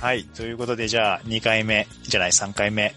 はい。ということで、じゃあ、2回目、じゃない、3回目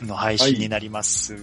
の配信になります。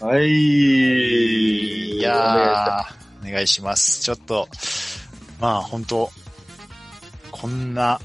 はい。い、やー、お願いします。ちょっと、まあ、本当こんな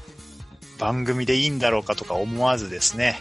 番組でいいんだろうかとか思わずですね、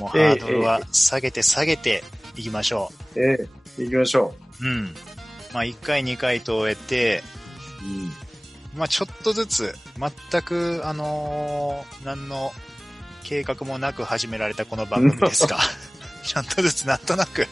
もうハードルは下げて下げていきましょええ、行きましょう。うん。まあ、1回、2回と終えて、う。うん。まあ、ちょっとずつ、全く、あのー何の計画もなく始められたこの番組ですが、ちょっとずつなんとなく、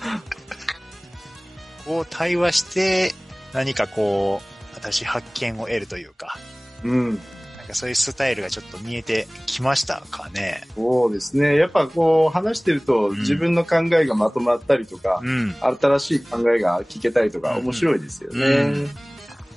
こう対話して、何かこう、私発見を得るというか、うん。なんかそういうスタイルがちょっと見えてきましたかね。そうですね。やっぱこう話してるとうん自分の考えがまとまったりとか、うん。新しい考えが聞けたりとかうん面白いですよね。うん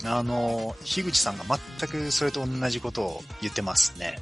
あのー、樋口さんが全くそれと同じことを言ってますね。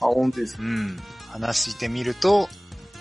あ、本当ですか？うん。話してみると、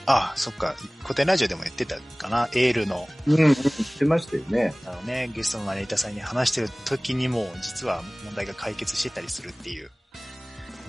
あ、そっか、古典ラジオでも言ってたかな、エールの、うん、うん、言ってましたよね。あのね、ゲストのマネーターさんに話してる時にも、実は問題が解決してたりするっていう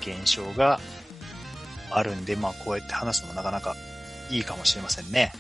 現象があるんで、まあこうやって話すのもなかなかいいかもしれませんね。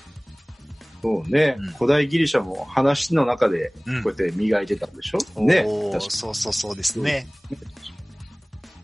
そうね、うん古代ギリシャも話の中でうんこうやって磨いてたんでしょ、ねおー確かそうそうそうですね。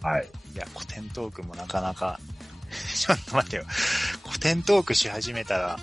はい。いや、古典トークもなかなか、ちょっと待ってよ。古典トークし始めたら、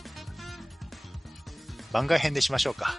番外編でしましょうか。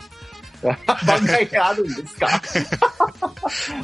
番外編あるんですか？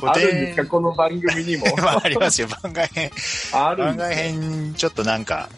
古あるんですか？この番組にも。まあ、ありますよ、番外編。番外編、ちょっとなんか、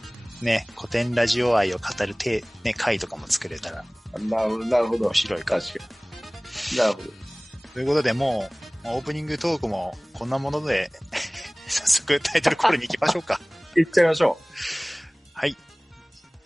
ね、古典ラジオ愛を語るて、ね、回とかも作れたらなるほど、なるほど面。白いか。確かに。なるほど。ということで、もう、オープニングトークもこんなもので、早速タイトルコールに行きましょうか。いっちゃいましょはい。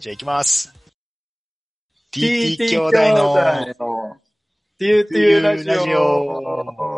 じゃあ行きます。う。TT 兄弟の、の、ティーティーラジラジオ。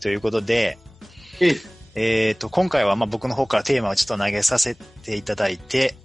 ということで、ええっ、と、今回はまあ僕の方からテーマをちょっと投げさせていただいて、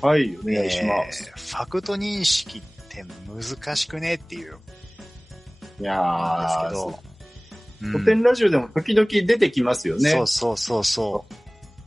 はい、お願いします。えーファクト認識って難しくねっていういなんですけど、古典ラジオでも時々出てきますよね。そうそうそうそ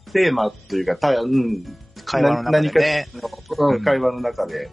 う。テーマというか、たうん、会話の中でね。何かのうん会話の中で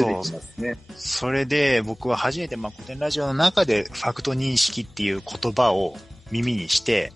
出てそうきますね。それで僕は初めてまあ古典ラジオの中でファクト認識っていう言葉を耳にして、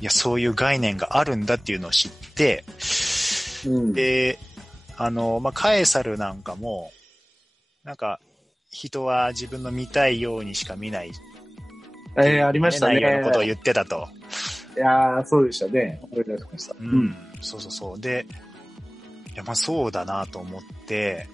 いや、そういう概念があるんだっていうのを知って、うん。で、あの、まあ、カエサルなんかも、なんか、人は自分の見たいようにしか見ない、えー、ありましたね。内容のことを言ってたと。いやー、そうでしたね。思い出しました。うん。そうそうそう。で、いや、まあそうだなと思って、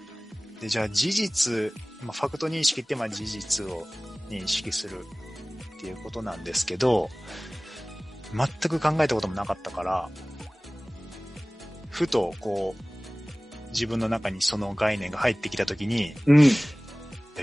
で、じゃあ事実、まあ、ファクト認識ってまあ事実を認識するっていうことなんですけど、全く考えたこともなかったから、ふとこう、自分の中にその概念が入ってきたときに、うん。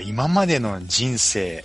今までの人生、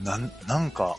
なん、なんか、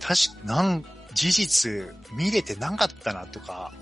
確か、なん、事実見れてなかったなとか、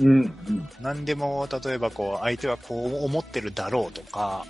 うん。うん。何でも、例えばこう、相手はこう思ってるだろうとか、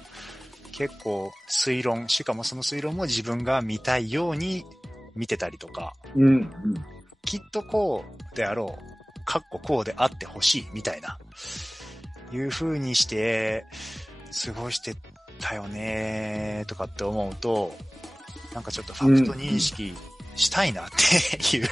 結構推論、しかもその推論も自分が見たいように見てたりとか、うん。うん。きっとこうであろう、かっここうであってほしいみたいな、いう風にして、過ごしてたよねとかって思うと、なんかちょっとファクト認識したいなっていう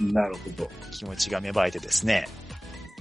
なるほど。気持ちが芽生えてですね。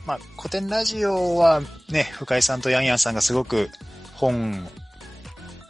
まあ、古典ラジオはね、深井さんとヤンヤンさんがすごく本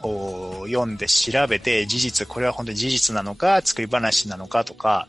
を読んで調べて、事実、これは本当に事実なのか、作り話なのかとか、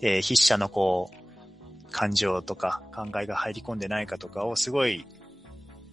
えー筆者のこう、感情とか考えが入り込んでないかとかをすごい、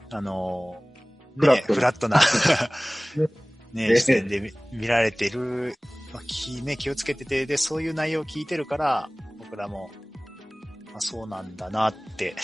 あのーね、フフラットな、ね、ね。視点で見見られてる、まあ気ね、気をつけてて、で、そういう内容を聞いてるから、僕らも、まあ、そうなんだなって、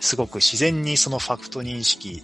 すごく自然にそのファクト認識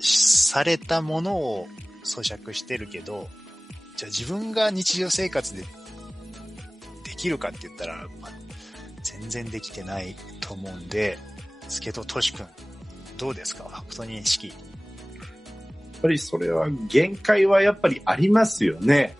されたものを咀嚼してるけど、じゃあ自分が日常生活でできるかって言ったら、まあ全然できてないと思うんで、ですけど、トシ君、どうですか？ファクト認識。やっぱりそれは限界はやっぱりありますよね。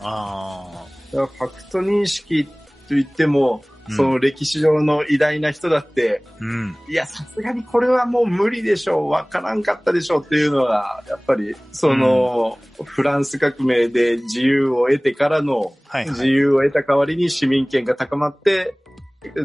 あだからファクト認識といっても、うんその歴史上の偉大な人だって、あ、うん。いや、さすがにこれはもう無理でしょう、わからんかったでしょうっていうのが、やっぱり、その、フランス革命で自由を得てからの、はいはい。自由を得た代わりに市民権が高まって、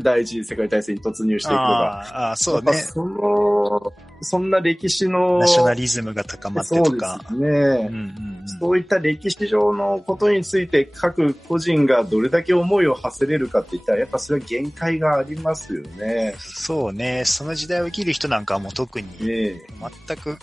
第一次世界大戦に突入していくのが、あーあー、そうね。その、そんな歴史の、ナショナリズムが高まってそうでとか。すね。うんうんうんそういった歴史上のことについて各個人がどれだけ思いを馳せれるかって言ったら、やっぱそれは限界がありますよね。そうね。その時代を生きる人なんかはもう特に全く、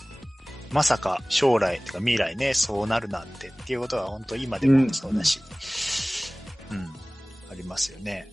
まさか将来とか未来ね、そうなるなんてっていうことは本当今でもそうだし、うん、ありますよね。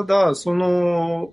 ただ、その、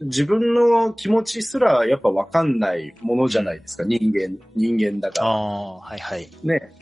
自分の気持ちすらやっぱ分かんないものじゃないですか、人間、人間だから。ああ、はいはい。ね。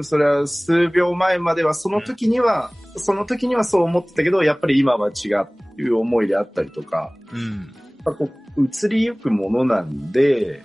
それは数秒前までは、その時には、その時にはそう思ってたけど、やっぱり今は違うっていう思いであったりとか、うん、やっぱこう移りゆくものなんで、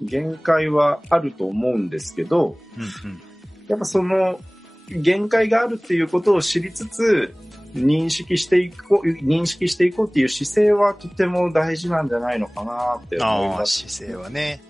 うん、限界はあると思うんですけど、うん、うん。やっぱその限界があるっていうことを知りつつ、認識していこう、認識していこうっていう姿勢はとても大事なんじゃないのかなって思います。姿勢はね。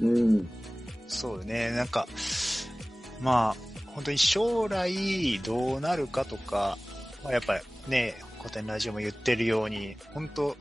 うん。うん。そうよね。なんか、まあ、本当に将来どうなるかとか、まあ、やっぱりね、古典ラジオも言ってるように、本当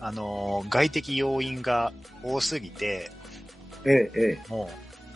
あのー、外的要因が多すぎて、ええ、ええ、も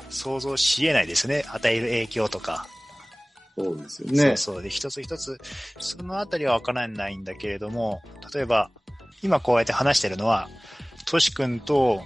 う想像し得ないですね。与える影響とか。そうですよそうね。そう。で、一つ一つ、そのあたりはわからないんだけれども、例えば、今こうやって話してるのは、トシ君と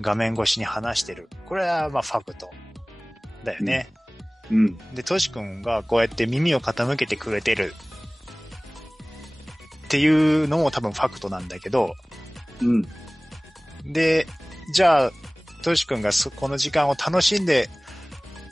画面越しに話してる。これはまあファクトだよね。うん。で、トシ君がこうやって耳を傾けてくれてるっていうのも多分ファクトなんだけど、うん。で、じゃあ、トシ君がそこの時間を楽しんで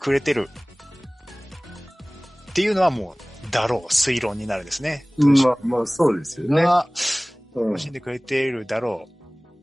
くれてるっていうのはもう、だろう、推論になるんですね。うんまあ、まあ、そうですよね。楽しんでくれているだろ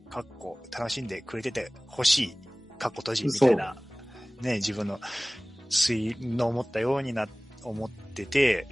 う、かっこ、楽しんでくれてて欲しい、かっこ閉じみたいな、ね、自分の推論を持ったようにな、思ってて、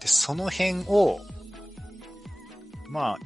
で、その辺を、まあ、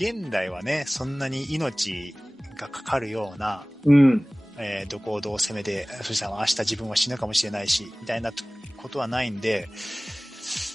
い現代はね、そんなに命がかかるような、うん。えーどこをどう攻めて、そしたら明日自分は死ぬかもしれないし、みたいなことはないんで、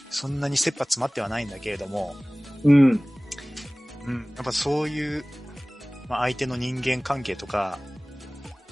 そんなに切羽詰まってはないんだけれども、うん。うん、やっぱそういう、まあ、相手の人間関係とか、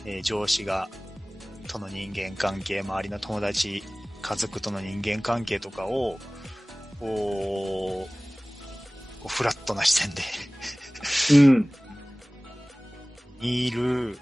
えー上司が、との人間関係、周りの友達、家族との人間関係とかを、こう、こうフラットな視点でうん。見る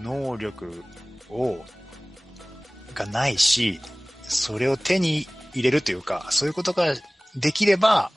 能力を、がないし、それを手に入れるというか、そういうことができれば、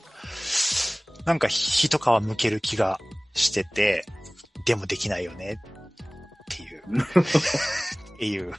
なんか一皮むける気がしてて、でもできないよねっていう。っていう。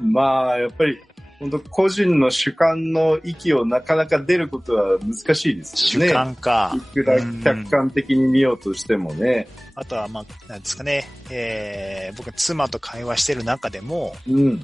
まあ、やっぱり、本当個人の主観の域をなかなか出ることは難しいです主よね。観か。いくら客観的に見ようとしてもね。あとは、まあ、なんですかね、えー、僕、妻と会話してる中でも、うん。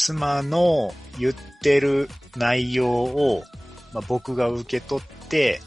妻の言ってる内容を、まあ、僕が受け取って、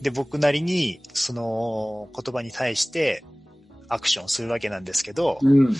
で、僕なりに、その言葉に対してアクションするわけなんですけど、うん。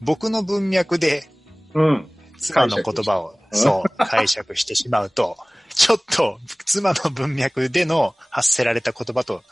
僕の文脈でうん。妻の言葉を、解釈そう、解釈してしまうと、ちょっと妻の文脈での発せられた言葉と、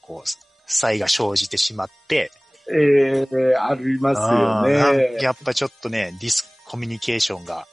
こう、差異が生じてしまって、ええありますよね。やっぱちょっとね、ディスコミュニケーションが、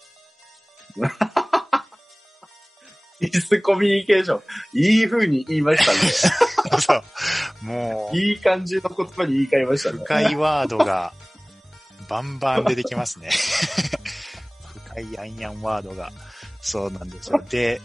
ディスコミュニケーション。いい風に言いましたね。そう、もう、いい感じの言葉に言い換えましたね。深いワードが、バンバン出てきますね。深いヤンヤンワードが。そうなんですよ。で、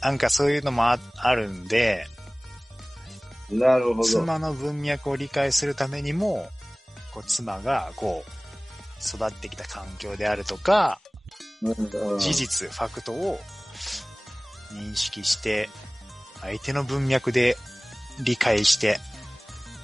なんかそういうのもああるんで、なるほど。妻の文脈を理解するためにも、こう妻がこう、育ってきた環境であるとか、うん事実、ファクトを認識して、相手の文脈で理解して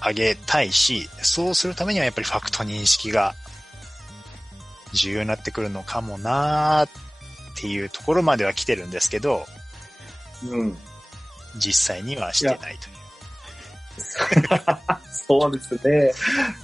あげたいし、そうするためにはやっぱりファクト認識が重要になってくるのかもなーっていうところまでは来てるんですけど、うん。実際にはしてないという。そうですね。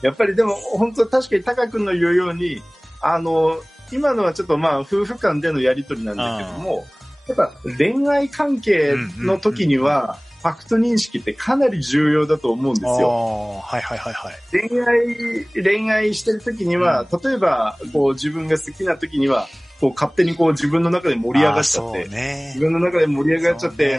やっぱりでも、本当確かにタカ君の言うように、あの、今のはちょっとまあ、夫婦間でのやりとりなんだけども、やっぱ恋愛関係の時には、ファクト認識ってかなり重要だと思うんですよ。はいはいはいはい。恋愛、恋愛してる時には、例えば、こう自分が好きな時には、こう勝手にこう自分の中で盛り上がっちゃって、ね自。分の中で盛り上がっちゃって、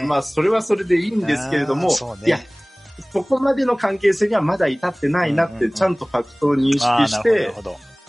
ねまあそれはそれでいいんですけれども、ねいや、そこまでの関係性にはまだ至ってないなって、うんうんうんちゃんとファクトを認識して。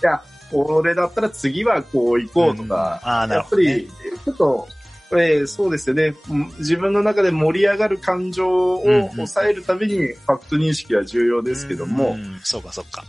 いや、俺だったら次はこう行こうとか、うんああ、なやっぱ。り、ちょっと、えーそうですよね。うん自分の中で盛り上がる感情をうんうん抑えるためにファクト認識は重要ですけども、うんそうかそうか。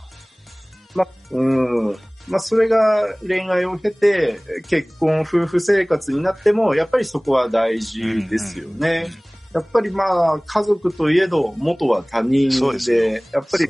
ま、うん。まあ、それが恋愛を経て、結婚、夫婦生活になっても、やっぱりそこは大事ですよね。やっぱりまあ、家族といえど、元は他人でやっぱり。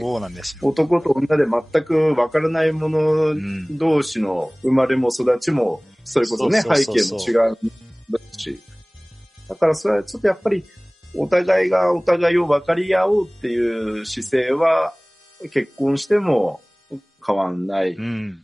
男と女で全くわからないものん同士の生まれも育ちも、それこそね、背景も違うだし。だからそれはちょっとやっぱり、お互いがお互いを分かり合おうっていう姿勢は、結婚しても変わんないうん。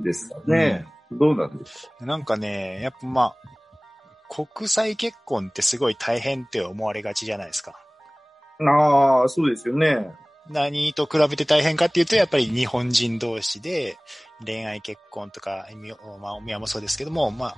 ですかね。どうなんでしょなんかね、やっぱまあ、国際結婚ってすごい大変って思われがちじゃないですか。う。ああ、そうですよね。何と比べて大変かっていうと、やっぱり日本人同士で恋愛結婚とか、みまあ、お宮もそうですけども、ま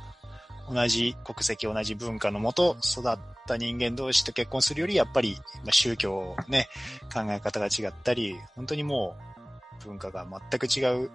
あ、同じ国籍、同じ文化のもと育った人間同士と結婚するより、やっぱり、まあ、宗教ね、考え方が違ったり、本当にもう文化が全く違う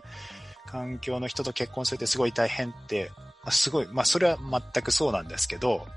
環境の人と結婚するってすごい大変って、まあ、すごい、まあそれは全くそうなんですけど、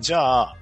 じゃあ、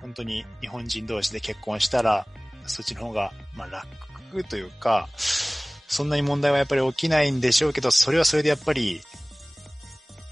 本当に日本人同士で結婚したら、そっちの方が、まあ楽というか、そんなに問題はやっぱり起きないんでしょうけど、それはそれでやっぱり、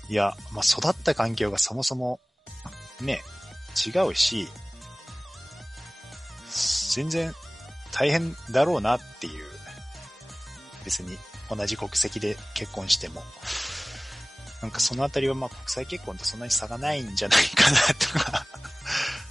いや、まあ育った環境がそもそも、ね、違うし、全然大変だろうなっていう、別に同じ国籍で結婚しても。なんかそのあたりはまあ国際結婚とそんなに差がないんじゃないかなとか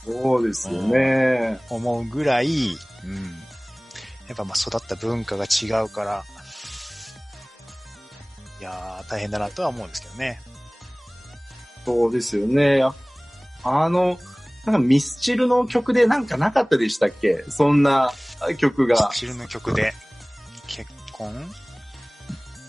そうですよね。思うぐらい、うん。やっぱまあ育った文化が違うから、いやー大変だなとは思うんですけどね。そうですよね。やあの、なんかミスチルの曲でなんかなかったでしたっけ？そんな曲が。チルの曲で結婚？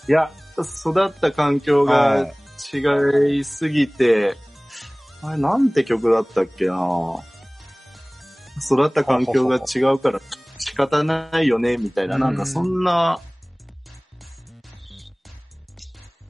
いや、育った環境が違いすぎて、あれなんて曲だったっけな育った環境が違うから仕方ないよね、みたいな、うんなんかそんな、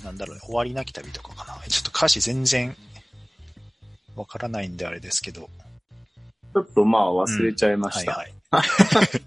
なんだろうね、終わりなき旅とかかな。ちょっと歌詞全然わからないんであれですけど。ちょっとまあ忘れちゃいました。はいはい。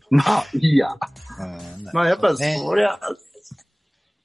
まあいいや。うんまあやっぱね、そりゃ、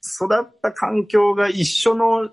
育った環境が一緒の、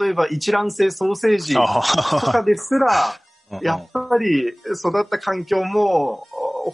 例えば一卵性ソーセージとかですら、やっぱり育った環境も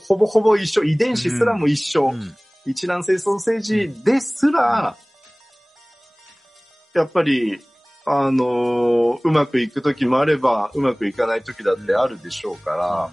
ほぼほぼ一緒、遺伝子すらも一緒、うん。一卵性ソーセージですら、やっぱり、あのーうまくいく時もあれば、うまくいかない時だってあるでしょうから、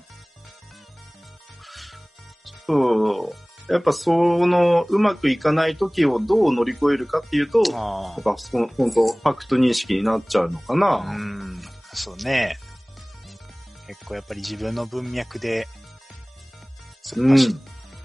そう、やっぱその、うまくいかない時をどう乗り越えるかっていうと、やあっぱその、本当ファクト認識になっちゃうのかあ、な。うん、そうね。結構やっぱり自分の文脈で突っ走っ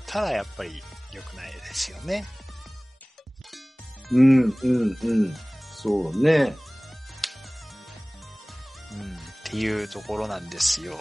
たらやっぱり良くないですよね。うん、うん、うん。そうね。うん、っていうところなんですよ。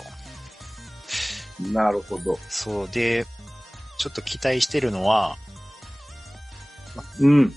なるほど。そうで、ちょっと期待してるのは、うん。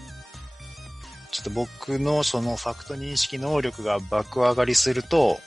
ちょっと僕のそのファクト認識能力が爆上がりすると、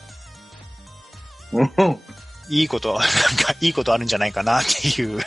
うん。いいこと、なんかいいことあるんじゃないかなっていう。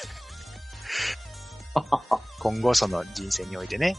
今後その人生においてね、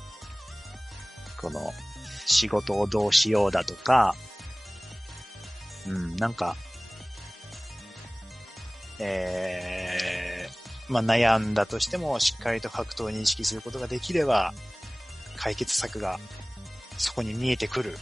この仕事をどうしようだとか、うん、なんか、えー、まあ悩んだとしてもしっかりとファクトを認識することができれば、解決策がそこに見えてくる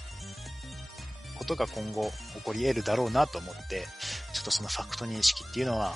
ことが今後起こり得るだろうなと思って、ちょっとそのファクト認識っていうのは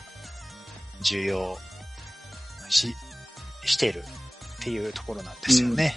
重要し、しているっていうところなんですよね。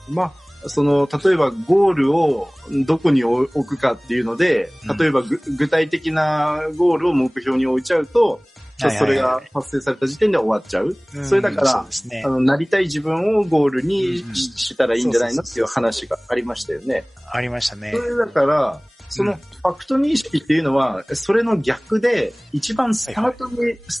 まあ、その、例えばゴールをどこに置くかっていうので、例えばぐ、具体的なゴールを目標に置いちゃうと、それが達成された時点で終わっちゃう。それだから、ね、あの、なりたい自分をゴールにしたらいいんじゃないのっていう話がありましたよね。ありましたね。それだから、そのファクト認識っていうのは、それの逆で、一番スタートに、はいはい、ス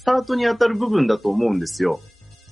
タートに当たる部分だと思うんですよ。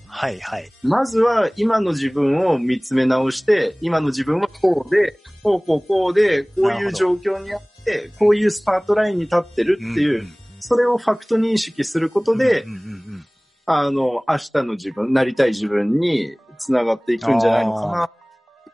はいはい。まずは今の自分を見つめ直して、今の自分はこうで、こうこうこうで、こういう状況にあって、こういうスタートラインに立ってるっていう、うんうん、それをファクト認識することで、うんうんうん、あの、明日の自分、なりたい自分に繋がっていくんじゃないのかなっ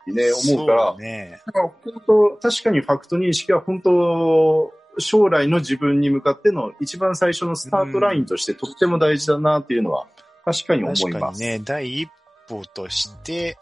てね、思うから、ね、本当、確かにファクト認識は本当、将来の自分に向かっての一番最初のスタートラインとしてとっても大事だなっていうのは、確かに思います。確かにね、第一歩として、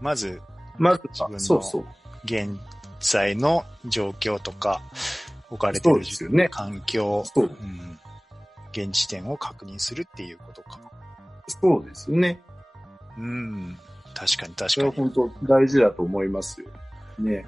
まず、まずそうそう。現在の状況とか、置かれている自分の環境、そう,うん、現時点を確認するっていうことか。そうですね。うん。確かに確それはかに。本当大事だと思いますよ。ね。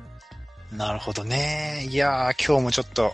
なるほどね。いやー、今日もちょっと、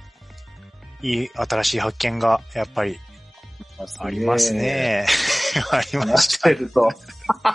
いい新しい発見が、やっぱりあります。ね。ありま 話し。したてると。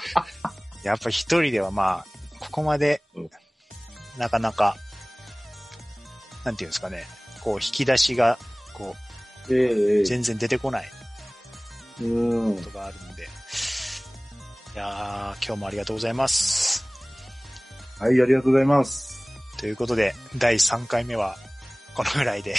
やっぱ一人ではまあ、ここまでうん、なかなか、なんていうんですかね、こう、引き出しが、こえう、え全然出てこないうんこ。とがあるんで、いやー、今日もありがとうございます。はい、ありがとうございます。ということで、第3回目は、このぐらいで、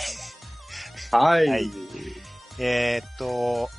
はい。はいえーっと、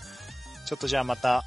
ちょっとじゃあまた、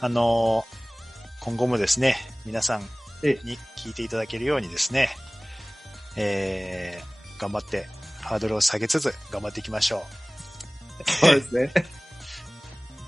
あのー今後もですね、皆さんえに聞いていただけるようにですね、えー、頑張って、ハードルを下げつつ頑張っていきましょそうですね。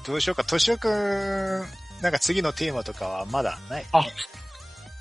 う。どうしようか、としおくん、なんか次のテーマとかはまだない、ね、あ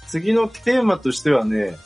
次のテーマとしてはね、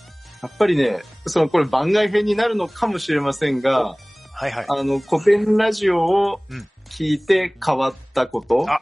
やっぱりね、そのこれ番外編になるのかもしれませんが、はいはい。あの、古典ラジオをうん聞いて変わったこと、あ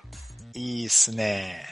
いいっすね。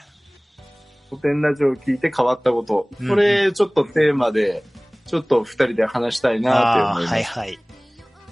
古典ラジオを聞いて変わったこと、うんこれちょっとテーマで、ちょっと二人で話したいなって思います。はいはい。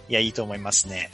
いや、いいと思いますね。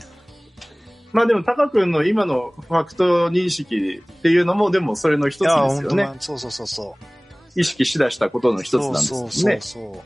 まあでも、タカ君の今のファクト認識っていうのも、でもそれの一つですよね。そうそうそうそう。意識しだしたことの一つなんですよね。そうそうそうそう。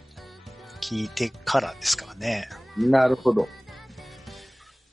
聞いてからですからね。なるほど。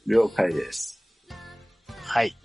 了解です。はい。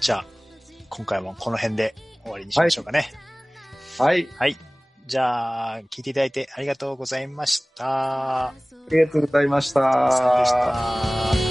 じゃあ、今回もこの辺で終わりにしましょうかね。はい。はい。じゃあ、聞いていただいてありがとうございました。ありがとうございましお疲れ様でたした。